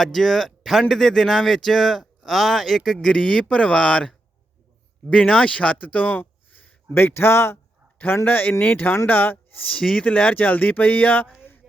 ਅੱਜ ਠੰਡ ਦੇ ਦਿਨਾਂ ਵਿੱਚ ਆ ਇੱਕ ਗਰੀਬ ਪਰਿਵਾਰ ਬਿਨਾ ਛੱਤ ਤੋਂ ਬੈਠਾ, ਠੰਡ ਇੰਨੀ ਠੰਡ ਆ, ਸ਼ੀਤ ਲਹਿਰ ਚੱਲਦੀ ਪਈ ਆ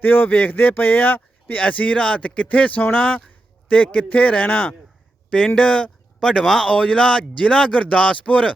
ਤੇ ਉਹ ਵੇਖਦੇ ਪਏ ਆ ਵੀ ਅਸੀਂ ਰਾਤ ਕਿੱਥੇ ਸੌਣਾ ਤੇ ਕਿੱਥੇ ਰਹਿਣਾ। ਪਿੰਡ ਭੜਵਾ ਔਜਲਾ, ਜ਼ਿਲ੍ਹਾ ਗੁਰਦਾਸਪੁਰ,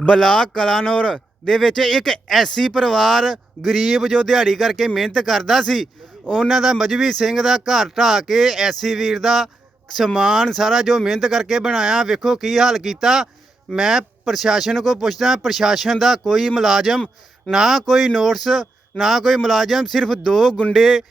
ਬਲਾਕ ਕਲਾਨੌਰ ਦੇ ਵਿੱਚ ਇੱਕ ਐਸੀ ਪਰਿਵਾਰ ਗਰੀਬ ਜੋ ਦਿਹਾੜੀ ਕਰਕੇ ਮਿਹਨਤ ਕਰਦਾ ਸੀ ਉਹਨਾਂ ਦਾ ਮਜਬੀ ਸਿੰਘ ਦਾ ਘਰ ਢਾਹ ਕੇ ਐਸੀ ਵੀਰ ਦਾ ਸਮਾਨ ਸਾਰਾ ਜੋ ਮਿਹਨਤ ਕਰਕੇ ਬਣਾਇਆ, ਵੇਖੋ ਕੀ ਹਾਲ ਕੀਤਾ। ਮੈਂ ਪ੍ਰਸ਼ਾਸਨ ਕੋ ਪੁੱਛਦਾ, ਪ੍ਰਸ਼ਾਸਨ ਦਾ ਕੋਈ ਮੁਲਾਜ਼ਮ, ਨਾ ਕੋਈ ਨੋਟਸ, ਨਾ ਕੋਈ ਮੁਲਾਜ਼ਮ, ਸਿਰਫ ਦੋ ਗੁੰਡੇ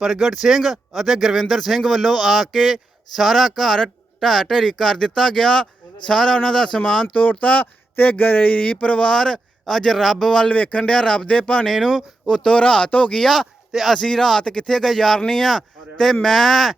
ਪ੍ਰਗਟ ਸਿੰਘ ਅਤੇ ਗੁਰਵਿੰਦਰ ਸਿੰਘ ਵੱਲੋਂ ਆ ਕੇ ਸਾਰਾ ਘਰ ਢਾਹ ਢੇਰੀ ਕਰ ਦਿੱਤਾ ਗਿਆ। ਸਾਰਾ ਉਹਨਾਂ ਦਾ ਸਮਾਨ ਤੋੜਤਾ ਤੇ ਗਰੀਬ ਪਰਿਵਾਰ ਅੱਜ ਰੱਬ ਵੱਲ ਵੇਖਣ ਡਿਆ, ਰੱਬ ਦੇ ਭਾਣੇ ਨੂੰ ਉਤੋਂ ਰਾਤ ਹੋ ਗਈ ਆ। ਤੇ ਅਸੀਂ ਰਾਤ ਕਿੱਥੇ ਗੁਜ਼ਾਰਨੀ ਆ? ਤੇ ਮੈਂ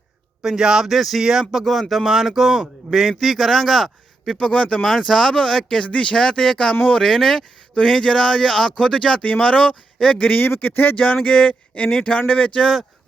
ਪੰਜਾਬ ਦੇ ਸੀਐਮ ਭਗਵੰਤ ਮਾਨ ਕੋ ਬੇਨਤੀ ਕਰਾਂਗਾ ਵੀ ਭਗਵੰਤ ਮਾਨ ਸਾਹਿਬ, ਇਹ ਕਿਸ ਦੀ ਸ਼ਹਿ ਤੇ ਇਹ ਕੰਮ ਹੋ ਰਹੇ ਨੇ? ਤੁਸੀਂ ਜਰਾ ਜੇ ਆ ਖੁਦ ਝਾਤੀ ਮਾਰੋ, ਇਹ ਗਰੀਬ ਕਿੱਥੇ ਜਾਣਗੇ? ਇੰਨੀ ਠੰਡ ਵਿੱਚ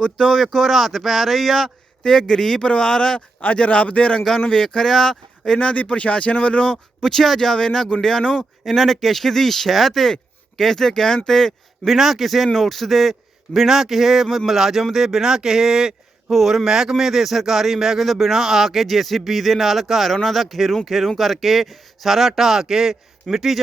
ਉੱਤੋਂ ਵੇਖੋ ਰਾਤ ਪੈ ਰਹੀ ਆ ਤੇ ਗਰੀਬ ਪਰਿਵਾਰ ਅੱਜ ਰੱਬ ਦੇ ਰੰਗਾਂ ਨੂੰ ਵੇਖ ਰਿਹਾ। ਇਹਨਾਂ ਦੀ ਪ੍ਰਸ਼ਾਸਨ ਵੱਲੋਂ ਪੁੱਛਿਆ ਜਾਵੇ ਇਹਨਾਂ ਗੁੰਡਿਆਂ ਨੂੰ, ਇਹਨਾਂ ਨੇ ਕਿਸ਼ਕ ਦੀ ਸ਼ਹਿ ਤੇ, ਕਿਸ ਦੇ ਕਹਿਣ ਤੇ ਬਿਨਾਂ ਕਿਸੇ ਨੋਟਿਸ ਦੇ ਬਿਨਾਂ ਕਿਸੇ ਮ- ਮੁਲਾਜ਼ਮ ਦੇ, ਬਿਨਾਂ ਕਿਸੇ ਹੋਰ ਮਹਿਕਮੇ ਦੇ, ਸਰਕਾਰੀ ਮਹਿਕਮੇ ਦੇ, ਬਿਨਾਂ ਆ ਕੇ ਜੀਸੀਬੀ ਦੇ ਨਾਲ ਘਰ ਉਹਨਾਂ ਦਾ ਖੇਰੂ ਖੇਰੂ ਕਰਕੇ ਸਾਰਾ ਢਾਹ ਕੇ ਮਿੱਟੀ 'ਚ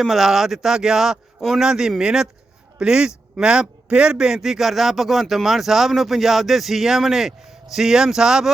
ਮਿਲਾ ਦਿੱਤਾ ਗਿਆ। ਉਹਨਾਂ ਦੀ ਮਿਹਨਤ ਪਲੀਜ਼ ਮੈਂ ਫੇਰ ਬੇਨਤੀ ਕਰਦਾ ਭਗਵੰਤ ਮਾਨ ਸਾਹਿਬ ਨੂੰ, ਪੰਜਾਬ ਦੇ ਸੀਐਮ ਨੇ। ਸੀਐਮ ਸਾਹਿਬ,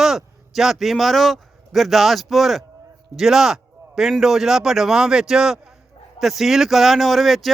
ਝਾਤੀ ਮਾਰੋ, ਗੁਰਦਾਸਪੁਰ ਜ਼ਿਲ੍ਹਾ, ਪਿੰਡ ਓਜਲਾ ਭੜਵਾ ਵਿੱਚ, ਤਹਿਸੀਲ ਕਲਾਨੌਰ ਵਿੱਚ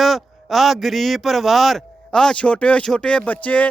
ਆ ਗਰੀਬ ਪਰਿਵਾਰ ਆ ਛੋਟੇ ਛੋਟੇ ਬੱਚੇ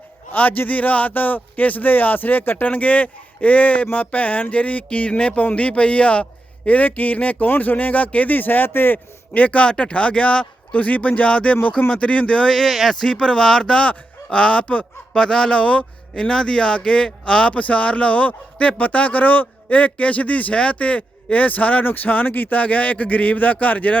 ਅੱਜ ਦੀ ਰਾਤ ਕਿਸ ਦੇ ਆਸਰੇ ਕੱਟਣਗੇ? ਇਹ ਮਾਂ ਭੈਣ ਜਿਹੜੀ ਕੀਰਨੇ ਪਾਉਂਦੀ ਪਈ ਆ, ਇਹਦੇ ਕੀਰਨੇ ਕੌਣ ਸੁਣੇਗਾ? ਕਿਹਦੀ ਸਹਿ ਤੇ ਇਹ ਘਰ ਢੱਠਾ ਗਿਆ? ਤੁਸੀਂ ਪੰਜਾਬ ਦੇ ਮੁੱਖ ਮੰਤਰੀ ਹੁੰਦੇ ਹੋ, ਇਹ ਐਸੀ ਪਰਿਵਾਰ ਦਾ ਆਪ ਪਤਾ ਲਓ, ਇਹਨਾਂ ਦੀ ਆ ਕੇ ਆਪ ਸਾਰ ਲਓ ਤੇ ਪਤਾ ਕਰੋ ਇਹ ਕਿਸ ਦੀ ਸਹਿ ਤੇ ਇਹ ਸਾਰਾ ਨੁਕਸਾਨ ਕੀਤਾ ਗਿਆ? ਇੱਕ ਗਰੀਬ ਦਾ ਘਰ ਜਿਹੜਾ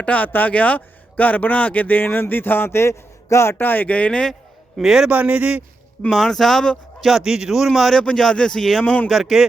ਢਾਤਾ ਗਿਆ, ਘਰ ਬਣਾ ਕੇ ਦੇਣ ਦੀ ਥਾਂ ਤੇ ਘਾਹ ਢਾਏ ਗਏ ਨੇ। ਮਿਹਰਬਾਨੀ ਜੀ। ਮਾਨ ਸਾਹਿਬ, ਝਾਤੀ ਜ਼ਰੂਰ ਮਾਰਿਓ, ਪੰਜਾਬ ਦੇ ਸੀਐਮ ਹੋਣ ਕਰਕੇ,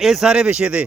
ਇਸ ਸਾਰੇ ਵਿਸ਼ੇ ਤੇ।